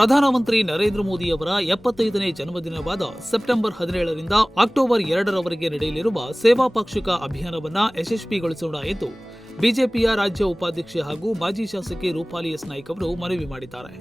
ಪ್ರಧಾನಮಂತ್ರಿ ನರೇಂದ್ರ ಮೋದಿ ಅವರ ಎಪ್ಪತ್ತೈದನೇ ಜನ್ಮದಿನವಾದ ಸೆಪ್ಟೆಂಬರ್ ಹದಿನೇಳರಿಂದ ಅಕ್ಟೋಬರ್ ಎರಡರವರೆಗೆ ನಡೆಯಲಿರುವ ಸೇವಾ ಪಾಕ್ಷಿಕ ಅಭಿಯಾನವನ್ನ ಯಶಸ್ವಿಗೊಳಿಸೋಣ ಎಂದು ಬಿಜೆಪಿಯ ರಾಜ್ಯ ಉಪಾಧ್ಯಕ್ಷೆ ಹಾಗೂ ಮಾಜಿ ಶಾಸಕಿ ರೂಪಾಲಿ ಎಸ್ ನಾಯ್ಕ್ ಅವರು ಮನವಿ ಮಾಡಿದ್ದಾರೆ.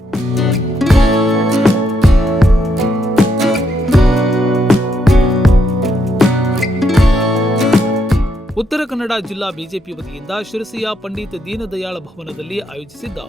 ಉತ್ತರ ಕನ್ನಡ ಜಿಲ್ಲಾ ಬಿಜೆಪಿ ವತಿಯಿಂದ ಶಿರಸಿಯ ಪಂಡಿತ್ ದೀನದಯಾಳ ಭವನದಲ್ಲಿ ಆಯೋಜಿಸಿದ್ದ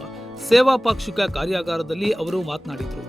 ಸೇವಾ ಪಾಕ್ಷಿಕ ಕಾರ್ಯಾಗಾರದಲ್ಲಿ ಅವರು ಮಾತನಾಡಿದರು.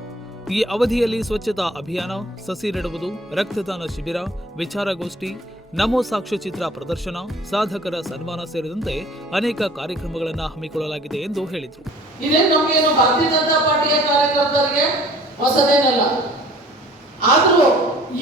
ಈ ಅವಧಿಯಲ್ಲಿ ಸ್ವಚ್ಛತಾ ಅಭಿಯಾನ, ಸಸಿ ನೆಡುವುದು, ರಕ್ತದಾನ ಶಿಬಿರ, ವಿಚಾರಗೋಷ್ಠಿ, ನಮೋ ಸಾಕ್ಷ್ಯಚಿತ್ರ ಪ್ರದರ್ಶನ, ಸಾಧಕರ ಸನ್ಮಾನ ಸೇರಿದಂತೆ ಅನೇಕ ಕಾರ್ಯಕ್ರಮಗಳನ್ನು ಹಮ್ಮಿಕೊಳ್ಳಲಾಗಿದೆ ಎಂದು ಹೇಳಿದರು.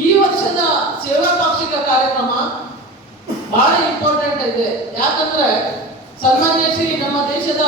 ಈ ವರ್ಷದ ಸೇವಾ ಪಾಕ್ಷಿಕ ಕಾರ್ಯಕ್ರಮ ಇಂಪಾರ್ಟೆಂಟ್ ಇದೆ. ಯಾಕಂದ್ರೆ ಸನ್ಮಾನ್ಯ ಶ್ರೀ ನಮ್ಮ ದೇಶದ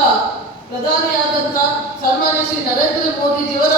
ಪ್ರಧಾನಿಯಾದಂತ ಸನ್ಮಾನ್ಯ ಶ್ರೀ ನರೇಂದ್ರ ಮೋದಿಜಿಯವರ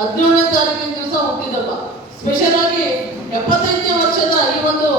ಹದಿನೇಳನೇ ತಾರೀಕಿನ ದಿವಸ ಹುಟ್ಟಿದಪ್ಪ ಸ್ಪೆಷಲ್ ಆಗಿ ಎಪ್ಪತ್ತೈದನೇ ವರ್ಷದ ಈ ಒಂದು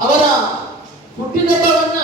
ಅವರ ಹುಟ್ಟಿದಬ್ಬವನ್ನ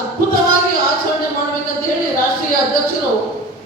ಅದ್ಭುತವಾಗಿ ಆಚರಣೆ ಮಾಡಬೇಕಂತ ಹೇಳಿ ರಾಷ್ಟ್ರೀಯ ಅಧ್ಯಕ್ಷರು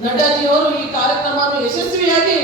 ನಡ್ಡಾಜಿಯವರು ಈ ಕಾರ್ಯಕ್ರಮವನ್ನು ಯಶಸ್ವಿಯಾಗಿ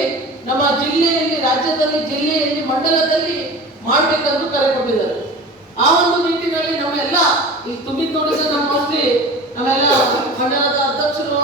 ನಮ್ಮ ಜಿಲ್ಲೆಯಲ್ಲಿ, ರಾಜ್ಯದಲ್ಲಿ, ಜಿಲ್ಲೆಯಲ್ಲಿ, ಮಂಡಲದಲ್ಲಿ ಮಾಡಬೇಕೆಂದು ಕರೆ ಕೊಟ್ಟಿದ್ದಾರೆ ಆ ಒಂದು ನಿಟ್ಟಿನಲ್ಲಿ ಈ ತುಂಬಿದ ನೋಡಿದ್ರೆ ನಮ್ಮ ಮೋಸ್ಟ್ಲಿ ನಮ್ಮೆಲ್ಲ ಮಂಡಲದ ಅಧ್ಯಕ್ಷರು,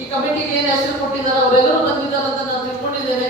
ಈ ಕಮಿಟಿಗೆ ಏನು ಹೆಸರು ಕೊಟ್ಟಿದ್ದಾರೆ, ಅವರೆಲ್ಲರೂ ಬಂದಿದ್ದಾರೆ ಅಂತ ನಾನು ತಿಳ್ಕೊಂಡಿದ್ದೇನೆ.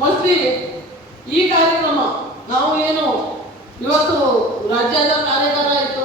ಮೋಸ್ಟ್ಲಿ ಈ ಕಾರ್ಯಕ್ರಮ, ನಾವು ಏನು, ಇವತ್ತು ರಾಜ್ಯದ ಕಾರ್ಯಾಗಾರ ಆಯಿತು.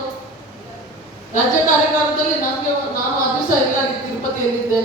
ರಾಜ್ಯ ಕಾರ್ಯಕ್ರಮದಲ್ಲಿ ನನಗೆ ನಾನು ಆ ದಿವಸ ಇಲ್ಲ, ತಿರುಪತಿಯಲ್ಲಿದ್ದೆ.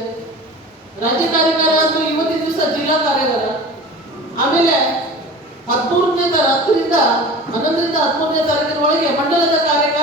ರಾಜ್ಯ ಕಾರ್ಯಾಗಾರ ಅಂದ್ರೆ ಇವತ್ತಿನ ದಿವಸ ಜಿಲ್ಲಾ ಕಾರ್ಯಾಗಾರ. ಆಮೇಲೆ ಹದಿಮೂರನೇ ತರ ಹತ್ತರಿಂದ ಹನ್ನೊಂದರಿಂದ ಹದಿಮೂರನೇ ತಾರೀಕಿನ ಒಳಗೆ ಮಂಡಲದ ಕಾರ್ಯಾಗಾರ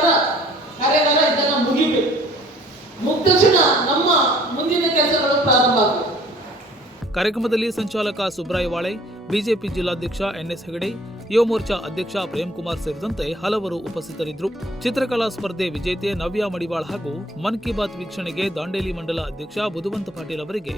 ಕಾರ್ಯಕ್ರಮದಲ್ಲಿ ಸಂಚಾಲಕ ಸುಬ್ರಾಯ್ ವಾಳೆ ಬಿಜೆಪಿ ಜಿಲ್ಲಾಧ್ಯಕ್ಷ ಎನ್ಎಸ್ ಹೆಗಡೆ, ಯುವ ಮೋರ್ಚಾ ಅಧ್ಯಕ್ಷ ಪ್ರೇಮ್ ಕುಮಾರ್ ಸೇರಿದಂತೆ ಹಲವರು ಉಪಸ್ಥಿತರಿದ್ದರು. ಚಿತ್ರಕಲಾ ಸ್ಪರ್ಧೆ ವಿಜೇತೆ ನವ್ಯಾ ಮಡಿವಾಳ್ ಹಾಗೂ ಮನ್ ಕಿ ಬಾತ್ ವೀಕ್ಷಣೆಗೆ ದಾಂಡೇಲಿ ಮಂಡಲ ಅಧ್ಯಕ್ಷ ಬುಧವಂತ ಪಾಟೀಲ್ ಅವರಿಗೆ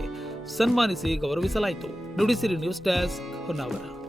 ಸನ್ಮಾನಿಸಿ ಗೌರವಿಸಲಾಯಿತು. Nudisiri news desk Honnavar.